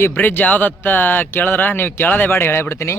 ಈ ಬ್ರಿಡ್ಜ್ ಯಾವ್ದತ್ತ ಕೇಳಿದ್ರ? ನೀವು ಕೇಳದೆ ಬೇಡ ಹೇಳಬಿಡ್ತೀನಿ.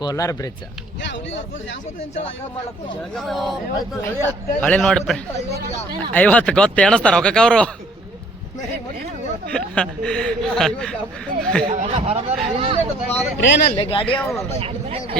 ಕೋಲಾರ ಬ್ರಿಡ್ಜ್ ಹಳಿ ನೋಡಿ ಐವತ್ತು ಗೊತ್ತ ಎಣಸ್ತಾರ ಒಕ್ಕಕ್ಕ ಅವರು.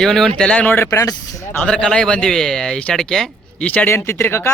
ಇವನ್ ಇವನ್ ತಲೆಯಾಗ ನೋಡ್ರಿ ಫ್ರೆಂಡ್ಸ್ ಅದ್ರ ಕಲಾಗಿ ಬಂದಿವಿ ಈಶಾಡಕ್ಕೆ ಈಶಾಡಿ ಏನ್ ತಿತ್ರಿ ಕಕ್ಕ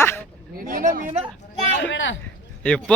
ಯಪ್ಪ.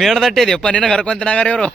ಮೇಣದಟ್ಟಿದ್ಯಪ್ಪ ನಿನ್ನ ಕರ್ಕೊಂತಿನಾಗಾರ ಇವರು?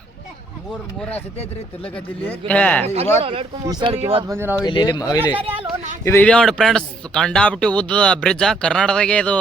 ಇದು ಇದೇ ನೋಡಿ ಫ್ರೆಂಡ್ಸ್ ಕಂಡಾಬಿಟ್ಟು ಉದ್ದ ಬ್ರಿಡ್ಜ್ ಕರ್ನಾಟಕದಾಗೆ ಇದು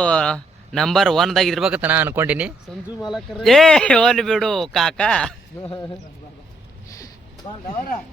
ನಂಬರ್ ಒನ್ದಾಗ ಇರ್ಬೇಕಂತ ನಾ ಅನ್ಕೊಂಡಿನಿ. ಸಂಜು ಮಾಲಕರ. ಏ ಹೋಲಿ ಬಿಡು ಕಾಕ.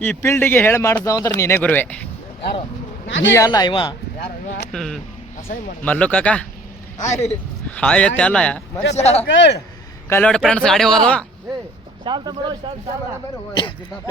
ಈ ಫೀಲ್ಡಿಗೆ ಹೇಳಿ ಮಾಡಿಸ್ದ ಅಂದ್ರೆ ನೀನೇ ಗುರುವೆ. ಯಾರು? ನೀ ಅಲ್ಲ ಇವ. ಮಲ್ಲು ಕಾಕ. ಹಾಯ್. ಅಲ್ಲ. ಕಲ್ಲೋಡಿ ಫ್ರೆಂಡ್ಸ್ ಗಾಡಿ ಹೋಗೋದು.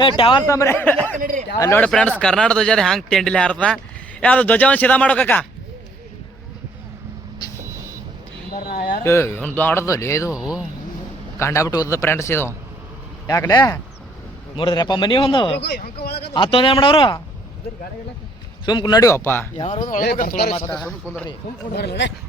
ಏ ಟವಲ್ ತಂಬ್ರೆ ಅಲ್ಲಿ ನೋಡಿ ಫ್ರೆಂಡ್ಸ್ ಕರ್ನಾಟಕ ಧ್ವಜದ ಹ್ಯಾಂಗ್ ತಿಂಡಿಲಿ ಹಾರದ ಯಾವ್ದು ಧ್ವಜವನ್ನು ಸಿದಾ ಮಾಡೋಕಕ್ಕ ಆಡೋದಲ್ಲಿ ಇದು. ಕಂಡಾಬಿಟ್ಟು ಓದದ ಫ್ರೆಂಡ್ಸ್ ಇದು. ಯಾಕಡೆ ಮುರಿದ್ರಪ್ಪ ಮನಿ ಒಂದು. ಹತ್ತೊಂದು ಏನು ಮಾಡವ್ರು. ಸುಮ್ ನಡಿವಪ್ಪ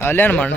ಅಲ್ಲೇನ್ ಮಾಡ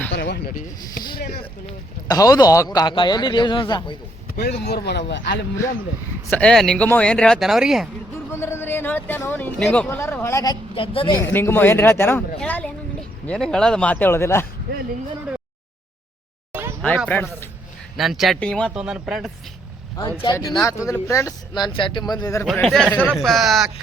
ಹೌದು ಕಾಕ ಎಲ್ಲಿ ಏ ನಿಂಗಮ್ಮ ಏನ್ರಿ ಹೇಳ್ತೇನ ಅವ್ರಿಗೆ? ದೂರ ಬಂದ್ರಂದ್ರೆ ಏನ್ ಹೇಳ್ತೇನೋ ನಿಂಗು ಒಳಗೆ ಹಾಕಿ ಗೆದ್ದದೆ ನಿಂಗಮ್ಮ ಏನ್ರಿ ಹೇಳ್ತೇನ? ಏನು ಹೇಳೋದು ಮಾತೇ ಹೇಳೋದಿಲ್ಲ. ಏ ಲಿಂಗ ನೋಡು. ಹಾಯ್ ಫ್ರೆಂಡ್ಸ್ ನನ್ನ ಚಾಟಿ ಇವತ್ತು ನನ್ನ ಫ್ರೆಂಡ್ಸ್ ಫ್ರೆಂಡ್ಸ್ ನನ್ನ ಚಾಟಿ ಮಂದಿ ಸ್ವಲ್ಪ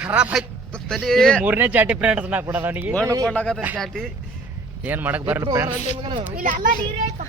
ಖರಾಬ್ ಆಯ್ತು. ತಲೆ. ಮೂರನೇ ಚಾಟಿ ಫ್ರೆಂಡ್ಸ್ ನಾ ಕೊಡೋದು ಅವನಿಗೆ. ಮಣ್ಣು ಕೊಂಡಾಗತ್ತ ಚಾಟಿ. ಏನ್ ಮಾಡಕ್ ಬರಲ್ಲ ಫ್ರೆಂಡ್ಸ್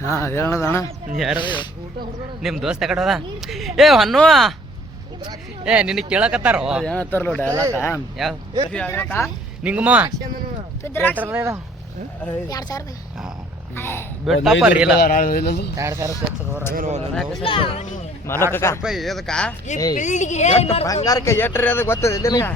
ಹಾ ಹೇಳೋದಣ್ಣ ಯಾರು? ನಿಮ್ ದೋಸ್ತ ಕಡೆ ಹೋದ ಏ ಹನ್ನು. ಏ ನಿನ್ನ ಕೇಳಕತ್ತಾರೋ? ಏನತ್ತಾರಲ್ಲ ಡೈಲಾಗ ಯಾವ? ನಿಂಗಮ್ಮ?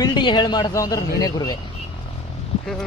ಫೀಲ್ಡಿಗೆ ಹೇಳಿ ಮಾಡ್ದ ಅಂದ್ರೆ ನೀನೇ ಗುರುವೆ.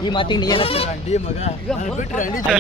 ಈ ಮಾತಿಗೆ ನೀ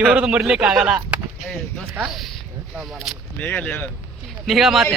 ಇವ್ರದ್ದು ಆಗಲ್ಲ. ನೀಗ ಮಾತೆ.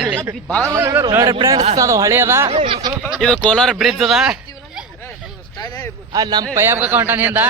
ನೋಡಿ ಫ್ರೆಂಡ್ಸ್ ಅದು ಹಳೆ ಅದ ಇದು ಕೋಲಾರ ಬ್ರಿಡ್ಜ್ ಅದ. ಅಲ್ಲಿ ನಮ್ಮ ಪಯ್ಯಪ್ಪ ಹೊಂಟಾನ ಹಿಂದ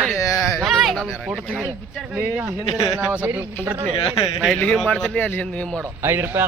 ಇಲ್ಲಿ ಹಿಂಗ್ ಮಾಡ್ತೀನಿ ಅಲ್ಲಿ ಹಿಂದ್ ಹಿಂಗ್ ಮಾಡೋ. ಐದು ರೂಪಾಯಿ.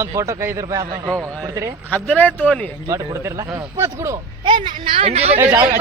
ಒಂದ್ ಫೋಟೋಕ್ ಐದು ರೂಪಾಯಿ ಅದ ನೋಡು. ಕೊಡ್ತೀರಿ? ಹದಿನೈದು ತೋನಿ. ಬಟ್ ಕೊಡ್ತಿರಲ್ಲ? ಇಪ್ಪತ್ತು ಕೊಡು. ಏ,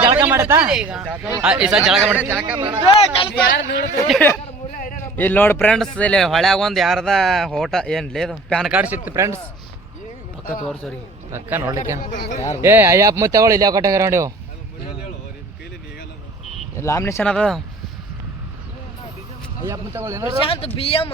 ಜಳಕ ಮಾಡತ್ತಾ? ಈ ಸಲ ಜಳಕ ಮಾಡಿ. ಇಲ್ಲಿ ನೋಡಿ ಫ್ರೆಂಡ್ಸ್ ಇಲ್ಲಿ ಹೊಳ್ಯಾಗ ಒಂದು ಯಾರದ ಹೋಟ ಏನ್ ಲೇದು ಪ್ಯಾನ್ ಕಾರ್ಡ್ ಸಿಕ್ತು ಫ್ರೆಂಡ್ಸ್ ಪಕ್ಕ ತೋರ್ಸೋರಿ ಪಕ್ಕ ನೋಡ್ಲಿಕ್ಕೆ. ಏ ಅಯ್ಯಪ್ಪ ಮತ್ತೆ ಅವಳು ಇಲ್ಲಿ ಕೊಟ್ಟಾಗ ನೋಡಿ ಇವು. ಲಾಮಿನೇಷನ್ ಅದ ಪ್ರಶಾಂತ್ ಬಿ ಎಂ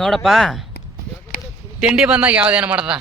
ನೋಡಪ್ಪ ತಿಂಡಿ ಬಂದಾಗ ಯಾವ್ದೇನು ಮಾಡ್ದ?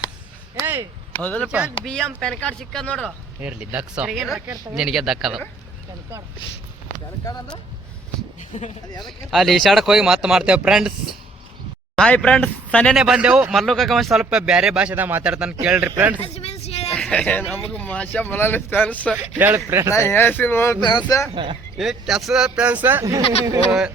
ಹೌದಲ್ಲಪ್ಪ ಬಿ ಎಂ ಪ್ಯಾನ್ ಕಾರ್ಡ್ ಸಿಕ್ಕ ನೋಡು. ಇರ್ಲಿ ದಕ್ಸ. ನಿನಗೆ ದಕ್ಕದ ಅಲ್ಲಿ ಈಶಾಡಕ್ ಹೋಗಿ ಮಾತ್ ಮಾಡ್ತೇವೆ ಫ್ರೆಂಡ್ಸ್ ಹಾಯ್ ಫ್ರೆಂಡ್ಸ್ ಸನ್ನೆನೆ ಬಂದೆವು. ಮಲ್ಲುಕಾಕ ಒಂದ್ ಸ್ವಲ್ಪ ಬೇರೆ ಭಾಷೆದಾಗ ಮಾತಾಡ್ತಾನೆ ಕೇಳ್ರಿ ಫ್ರೆಂಡ್ಸ್ ನಮಗ ಮಾಷ ಮಲಾಲಿ ಫ್ಯಾನ್ಸ್ ಹೇಳಿ ನಾ ಹೇಳ್ತೀನಿ ಫ್ಯಾನ್ಸ್ ಈ ಕೆಸದ ಫ್ಯಾನ್ಸ್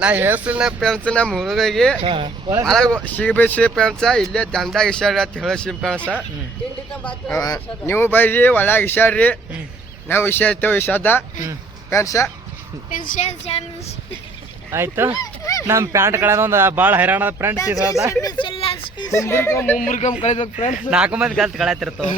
ನಾ ಹೇಳ್ತೀನಿ ಫ್ಯಾನ್ಸ್ ನಮ್ಮ ಹುಡುಗಿಗೆ ಸಿಗಬೇ ಸಿ ಫ್ಯಾನ್ಸ್ ಇಲ್ಲೇ ದಂಡ ಇಶಾಡ್ರಿ ಅಂತ ಹೇಳಿ ಫ್ಯಾನ್ಸ್ ನೀವು ಬೈರಿ ಒಳಗೆ ಇಶಾಡ್ರಿ ನಾವು ಇಶಾಡ್ತೇವೆ ಇಶಾದ. ಫ್ಯಾನ್ಸ ಆಯ್ತು. ನಮ್ಮ ಪ್ಯಾಂಟ್ ಕಳೆದ ಒಂದು ಭಾಳ ಹೈರಾಣದ ಫ್ರೆಂಡ್ಸ್ ಇರೋದ ನಾಲ್ಕು ಮಂದಿ ಗಲ್ತ್ ಕಳತಿರ್ತಾವ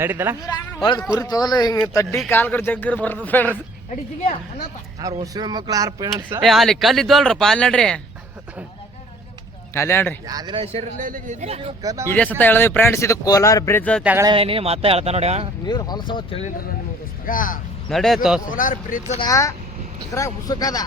ನಡೀತಲ್ಲ? ಹೊರದು ಕುರಿ ತಗೊಲ್ಲ ಹಿಂಗ ತಡ್ಡಿ ಕಾಲ್ ಕಡೆ ಜಗ್ಗರ್ ಬರ್ತದ ಫ್ರೆಂಡ್ಸ್ ಆರು ವರ್ಷದ ಮಕ್ಳು ಆರು ಫ್ರೆಂಡ್ಸ್ ಏ ಅಲ್ಲಿ ಕಲ್ ಅಲ್ಲಿ ನಡ್ರಿ. ಅಲ್ಲಿ ನಡ್ರಿ. ಇದೇ ಸತ ಹೇಳಿದ್ವಿ ಫ್ರೆಂಡ್ಸ್ ಇದು ಕೋಲಾರ ಬ್ರಿಡ್ಜ್ ತಗೊಳ್ಳಿ ನೀನು ಮತ್ತೆ ಹೇಳ್ತಾ ನೋಡಿ ನೀರು ಹೊಲಸವ ತಿಳಿನ್ರಿ ನಡೆ ತೋರ್ಸ ಕೋಲಾರ ಬ್ರಿಡ್ಜ್ ಅದ ಇದ್ರಾಗ ಹುಸುಕದ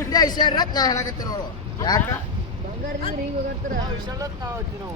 ಇಂಡಿಯಾ ಹೆಸರು ನಾ ಹೇಳಕತ್ತೀನಿ ನೋಡು. ಯಾಕ?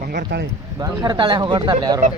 ಬಂಗಾರ ತಾಳೆ. ಬಂಗಾರ ತಾಳೆ ಹೋಗ್ತಾರಲ್ಲ ಅವರು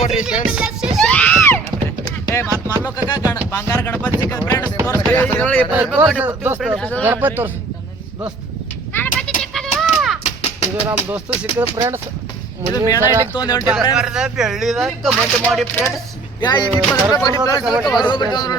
ನೋಡ್ರಿ ಫ್ರೆಂಡ್ಸ್ ಏ ಮತ್ ಗಣ ಬಂಗಾರ ಗಣಪತಿ ಸಿಕ್ಕ ಫ್ರೆಂಡ್ಸ್ ಗಣಪತಿ ತೋರ್ಸು. ದೋಸ್ತ್. ಇದು ನಮ್ಮ ದೋಸ್ತು ಸಿಕ್ಕಿದ ಫ್ರೆಂಡ್ಸ್ ಇದು ಮೇಣ ಇಡ್ಲಿಕ್ಕೆ ತೊಗೊಂಡ್ ಹೊಂಟಿವಿ ಕಮೆಂಟ್ ಮಾಡಿ ಫ್ರೆಂಡ್ಸ್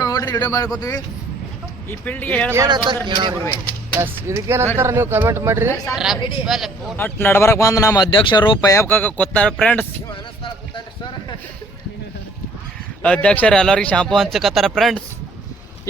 ನೋಡ್ರಿ ವಿಡಿಯೋ ಮಾಡ್ಕೋತೀವಿ ಈ ಫೀಲ್ಡ್ಗೆ ಹೇಳಿ ಎಸ್ ಇದಕ್ಕೇನಂತಾರ ನೀವು ಕಮೆಂಟ್ ಮಾಡ್ರಿ. ಅಟ್ ನಡ್ಬರಕ್ ಬಂದ್ ನಮ್ಮ ಅಧ್ಯಕ್ಷರು ಪಯ್ಯಪ್ಪ ಕಾಕ ಫ್ರೆಂಡ್ಸ್ ಅಧ್ಯಕ್ಷರು ಎಲ್ಲರಿಗೆ ಶಾಂಪು ಹಂಚಕತ್ತಾರ ಫ್ರೆಂಡ್ಸ್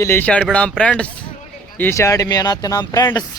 ಇಲ್ಲಿ ಈಶಾಡ್ ಬಿಡಮ್ ಫ್ರೆಂಡ್ಸ್ ಈಶಾಡ್ ಮೀನಾ ತಿನ್ನಾಮ್ ಫ್ರೆಂಡ್ಸ್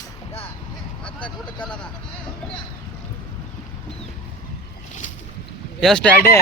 ಎಷ್ಟು ಅಡಿ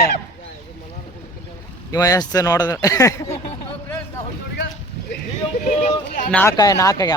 ಇವ ಎಷ್ಟು ನೋಡಿದ್ರೆ ನಾಲ್ಕ ನಾಲ್ಕಾಗ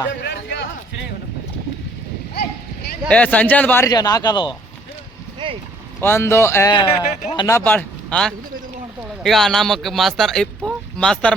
ಏ ಸಂಜೆ ಬಾರಿ ಜನ ಒಂದು ಏ, ಅನ್ನ ಹಾ ಈಗ ನಮ್ಮ ಮಾಸ್ತರ್ ಇಪ್ಪು ಮಾಸ್ತರ್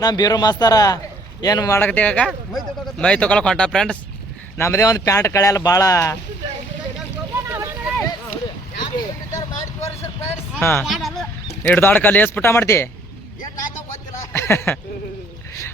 ನಮ್ಮ ಬೀರು ಮಾಸ್ತರ ಏನು ಮಾಡಕತ್ತೀಗ ಮೈ ತಗೊಳಕ್ ಹೊಂಟ ಫ್ರೆಂಡ್ಸ್ ನಮ್ಮದೇ ಒಂದು ಪ್ಯಾಂಟ್ ಕಳೆಯಲ್ಲ ಭಾಳ ಹಾಂ. ಇಡ್ ದೊಡ್ಡ ಕಲ್ಲಿ ಎಷ್ಟು ಪುಟ ಮಾಡ್ತಿ?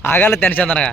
ಆಗಲ್ಲ ಟೆನ್ಷನ್ ನನಗ.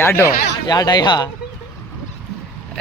ಎರಡು ಎರಡು ಅಯ್ಯ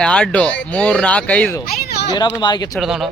ಎರಡು ಮೂರು ನಾಲ್ಕು ಐದು. ಬೀರಪ್ಪ ಮಾಲಿಗೆ ನೋಡು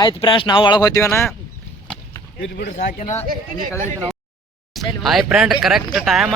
ಆಯ್ತು ಫ್ರೆಂಡ್ಸ್ ನಾವು ಒಳಗೆ ಹೋಗ್ತೀವನ ಆಯ್ ಸಾಕಿನ ಹಂಗೆ ಕಳೆದೈತಿ ನಾವು ಹಾಯ್ ಫ್ರೆಂಡ್ ಕರೆಕ್ಟ್ ಟೈಮ್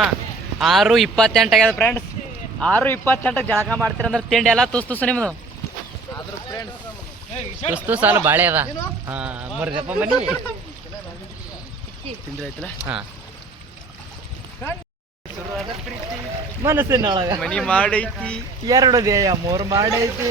ಆರು ಇಪ್ಪತ್ತೆಂಟು ಆಗ್ಯದ ಫ್ರೆಂಡ್ಸ್ ಆರು ಇಪ್ಪತ್ತೆಂಟಕ್ಕೆ ಜಳಕ ಮಾಡ್ತೀರಂದ್ರೆ ತಿಂಡಿ ಎಲ್ಲ ತುಸ್ ತುಸು ನಿಮ್ಮದು ತುಸ್ ತುಸ್ ಅಲ್ಲ ಬಾಳೆ ಅದ. ಹಾಂ ಮುರಿದಪ್ಪ ಮನಿ. ತಿಂಡಿ ಆಯ್ತಲ್ಲ? ಹಾಂ. ಮನಸ್ಸಿನೊಳಗ. ಮನಿ ಮಾಡೈತಿ. ಎರಡು ದೇಯ ಮೂರು ಮಾಡೈತಿ.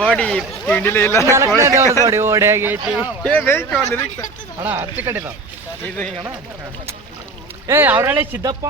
ಬಾಡಿ ತಿಂಡಿಲೇ ಇಲ್ಲ ಬಾಡಿ ದಿವಸ ನೋಡಿ ಓಡಿ ಆಗೈತಿ. ಏ ಬೇಕು ಅಣ್ಣ ಹಚ್ಚ ಕಡಿದ ಇದು ಹಿಂಗಣ ಏ ಅವರಳೆ ಸಿದ್ದಪ್ಪ.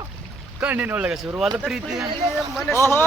ಕಣ್ಣಿನೊಳಗೆ ಶುರುವಾದ ಪ್ರೀತಿ. ಓಹೋ!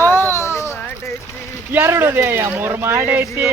ಎರಡು ದೇಯ ಮೂರು ಮಾಡೈತಿ.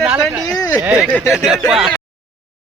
ನಾಲ್ಕು- ಏ, ಯಪ್ಪ.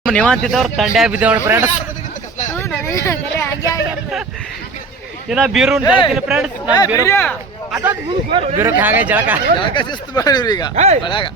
ನೀವ್ ಅಂತಿದ್ದವ್ರು ತಂಡೆ ಬಿದ್ದವ್ರು ಫ್ರೆಂಡ್ಸ್ ಇನ್ನ ಬೀರು ಫ್ರೆಂಡ್ಸ್ ಬೀರು ಬೀರುಕ್ ಹಾಗೆ ಜಳಕ. ಜಳಕ ಶಿಸ್ತು ಮಾಡಿವ್ರಿ ಈಗ. ಒಳಗ.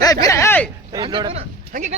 ಏ, ಬೀರ, ಏಯ್! ಇಲ್ಲಿ ನೋಡು. ಹಂಗೆ.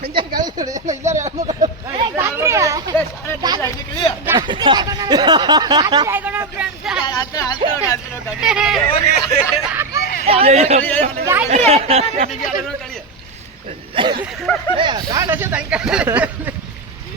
ಹಂಗೆ ನೋಡಿ, ಇದ್ದಾರೆ.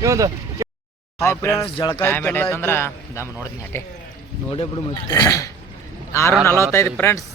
ಇವಂದು friends, ಜಳಕ Time ಆಯ್ತಲ್ಲ ಎಷ್ಟ್ ನೋಡ್ತೀನಿ ಆಯ್ತು. ದಮ್ ನೋಡಿದ್ನಿ ಅಟೆ ನೋಡೇ ಬಿಡು ಮತ್ತೆ ಆರು ನಲವತ್ತೈದು. ಫ್ರೆಂಡ್ಸ್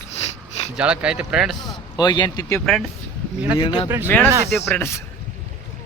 ಜಳಕ ಐತಿ ಫ್ರೆಂಡ್ಸ್ ಹೋಗಿ ಏನ್ ತಿಂತೀವಿ ಫ್ರೆಂಡ್ಸ್ ಮೇಣ ತಿಂತೀವಿ friends. ಮೀನ ತಿಂತೀವಿ ಫ್ರೆಂಡ್ಸ್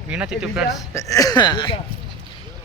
ಮೀನ ತಿಂತೀವಿ ಫ್ರೆಂಡ್ಸ್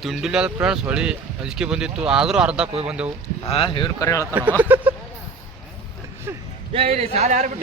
ತಿಂಡಿಲ್ಲ ಫ್ರೆಂಡ್ಸ್ ಹೊಳಿ ಅಂಜಿಕೆ ಬಂದಿತ್ತು ಆದ್ರೂ ಅರ್ಧ ಹೋಗಿ ಬಂದೆವು ಆ ಇವ್ನು ಕರೆ ಹೇಳ್ತಾನ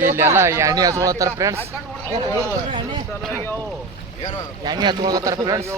ಇಲ್ಲೆಲ್ಲ ಎಣ್ಣೆ ಹಚ್ಕೊಳತ್ತಾರ ಫ್ರೆಂಡ್ಸ್ ಹಚ್ಕೊಳತ್ತಾರ ಫ್ರೆಂಡ್ಸ್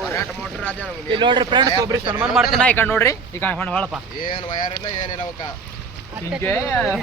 ಇಲ್ಲಿ ನೋಡ್ರಿ ಫ್ರೆಂಡ್ಸ್ ಒಬ್ರಿಗೆ ಸನ್ಮಾನ ಮಾಡ್ತೇನೆ. ಈ ಕಡೆ ನೋಡ್ರಿ. ಈ ಕಡೆ ಹೊಂಡ ಹೊಳಪ್ಪ. ಏನ್ ವಯರಿಲ್ಲ ಏನಿಲ್ಲ ಅವಕ್ಕ. ಹಿಂಗೆ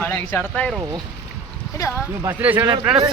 ಹಳೆ ಶಾಡ್ತಾ ಇರು. ನೀವು ಬಸ್ರಿ ಫ್ರೆಂಡ್ಸ್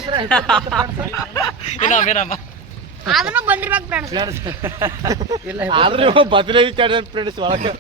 ಏನಮ್ಮ ಏನಮ್ಮ? ಅದನ್ನು ಬಂದಿರ್ಬೇಕು ಫ್ರೆಂಡ್ಸ್ ಇಲ್ಲ ಆದ್ರೂ ಬದಲಾಗಿ ಕೇಳಿದ ಫ್ರೆಂಡ್ಸ್ ಒಳಗೆ.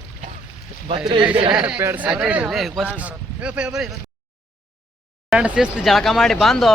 ಫ್ರೆಂಡ್ಸ್ ಶಿಸ್ತು ಜಳಕ ಮಾಡಿ ಬಂದು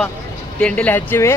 ತಿಂಡಿಲಿ ಹಚ್ಚಿವಿ.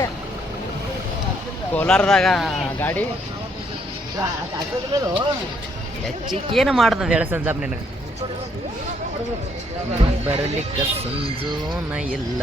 ಕೋಲಾರದಾಗ ಗಾಡಿ? ಹೆಚ್ಚಿಗೆ ಏನು ಮಾಡ್ತದೆ ಹೇಳ ಸಂಜಾಮ್ ನಿನಗೆ? ಬರಲಿಕ್ಕ ಸಂಜೂನ ಇಲ್ಲ.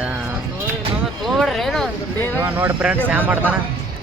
ನೋಡಿ ಫ್ರೆಂಡ್ಸ್ ಯಾವ ಮಾಡ್ತಾನ?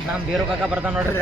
ನಮ್ಮ ಬೀರು ಕಾಕ ಬರ್ತಾನ ನೋಡ್ರಿ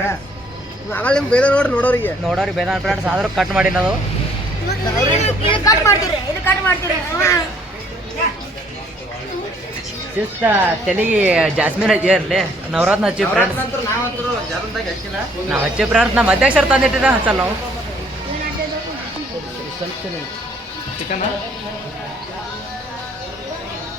ನಿಮ್ ಬೇರೆ ನೋಡ್ರಿ ನೋಡೋರಿಗೆ ನೋಡೋರಿ ಬೇದ ಫ್ರೆಂಡ್ಸ್ ಆದ್ರೂ ಕಟ್ ಮಾಡಿನದು ಇದು ಶಿಸ್ತ ತಲೆಗೆ ಜಾಸ್ಮಿನ್ ಹಚ್ಚಿರ್ಲಿ ನವರಾತ್ನ ಹಚ್ಚಿ ಫ್ರೆಂಡ್ಸ್ ನಾವು ಹಚ್ಚಿ ಪ್ರಾರ್ಥನೆ ನಮ್ಮ ಅಧ್ಯಕ್ಷರು ತಂದಿಟ್ಟಿದ ಹಚ್ಚಲ್ಲ ನಾವು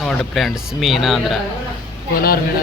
ನೋಡ್ರಿ ಫ್ರೆಂಡ್ಸ್ ಮೀನಾ ಅಂದ್ರ? ಕೋಲಾರ ಮೀನಾ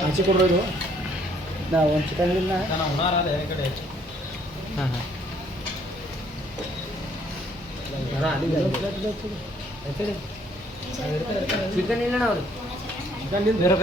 ಹಂಚಿ ಕೊಡೋದು ನಾ ಒಂದು ಚಿಕನ್ ಹಾಂ ಹಾಂ. ಚಿಕನ್ ಇಲ್ಲ ಅವ್ರು ಚಿಕನ್ ನಿಂದು ಬೀರು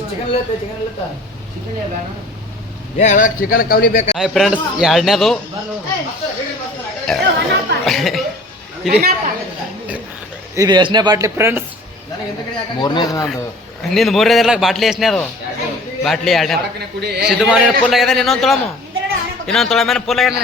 ಚಿಕನ್ ಇಲ್ಲ ಚಿಕನ್ ಇಲ್ಲ ಚಿಕನ್ ಏ ಅಣ್ಣ ಚಿಕನ್ ಕವಲಿ ಬೇಕಾ ಹಾಯ್ ಫ್ರೆಂಡ್ಸ್ ಎರಡನೇದು. ಇದು ಇದು ಎಷ್ಟನೇ ಬಾಟ್ಲಿ ಫ್ರೆಂಡ್ಸ್ ಮೂರನೇದು ನಂದು. ನಿಂದು ಮೂರನೇದಿರ್ಲಾಕ ಬಾಟ್ಲಿ ಎಷ್ಟನೇ ಅದು ಬಾಟ್ಲಿ ಎರಡನೇ ಸಿದ್ದು ಮಾಡಿ ಫುಲ್ ಆಗ್ಯದ ಇನ್ನೊಂದು ತೊಳಮ. ಇನ್ನೊಂದು ತೊಳೆ ಮೇಲೆ ಫುಲ್ ಏನ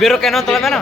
ಬೀರುಕ ಇನ್ನೊಂದು ತೊಳೆ ಮೇನ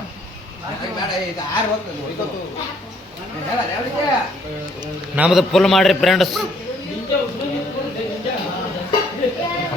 ನಮ್ದು ಪುಲ್ ಮಾಡ್ರಿ ಫ್ರೆಂಡ್ಸ್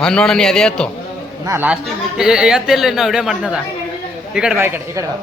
ಹನ್ನೋಣ ನೀ ಅದೇ ಎತ್ತು. ನಾ ಲಾಸ್ಟ್ ಎತ್ತಿಲ್ಲ ನಾವು ವಿಡಿಯೋ ಮಾಡ್ತದ ಈ ಕಡೆ ಬಾ ಈ ಕಡೆ ಈ ಕಡೆ ಬಾ.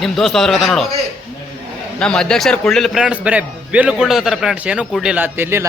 ನಿಮ್ಮ ದೋಸ್ತ ಅದ್ರಾಗತ್ತ ನೋಡು. ನಮ್ಮ ಅಧ್ಯಕ್ಷರು ಕುಳ್ಳಿಲ್ಲ ಫ್ರೆಂಡ್ಸ್ ಬರೇ ಬಿಲ್ ಕೊಡ್ಲತ್ತಾರ ಫ್ರೆಂಡ್ಸ್ ಏನೂ ಕೊಡ್ಲಿಲ್ಲ ತೆಲ್ಲಿಲ್ಲ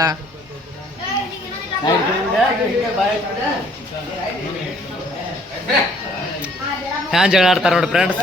ಹ್ಯಾನ್ ಜಗಳ ಆಡ್ತಾರ ನೋಡಿ ಫ್ರೆಂಡ್ಸ್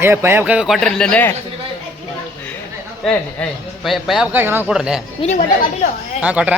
ಏ, ಪಯಾಬ್ಕಾಗ ಕೊಟ್ರಿ ಇಲ್ಲ ಏ ಏನೋ ಕೊಡ್ರಲ್ಲೇ ಹಾ, ಕೊಟ್ರ?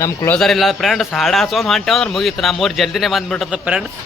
ನಮ್ಮ ಕ್ಲೋಸರ್ ಇಲ್ಲ ಫ್ರೆಂಡ್ಸ್ ಹಾಡ ಹಚ್ಕೊಂಡ್ ಹೊಂಟೇವ್ ಅಂದ್ರೆ ಮುಗೀತು. ನಮ್ಮ ಊರು ಜಲ್ದಿನೇ ಬಂದ್ಬಿಟ್ಟದ ಫ್ರೆಂಡ್ಸ್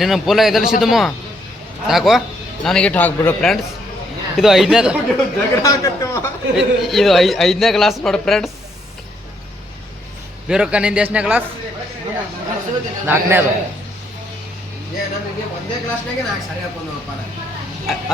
ನಿನ್ನ ಪುಲ ಎದಲ್ಸಿದಮ್ಮ ಸಾಕು. ನನಗೆ ಇಟ್ಟು ಹಾಕ್ಬಿಡು ಫ್ರೆಂಡ್ಸ್ ಇದು ಐದನೇ ಇದು ಐದನೇ ಕ್ಲಾಸ್ ನೋಡು ಫ್ರೆಂಡ್ಸ್ ಬೇರೊಕ್ಕ ನಿಂದ ಎಷ್ಟನೇ ಕ್ಲಾಸ್ ನಾಲ್ಕನೇದು.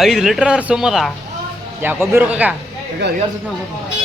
ಐದು ಲೀಟರ್ ಅದ್ರ ಸುಮ್ಮದ? ಯಾಕೋ ಬೀರೋಕ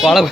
ಒಳಗ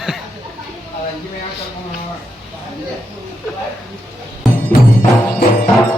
Thank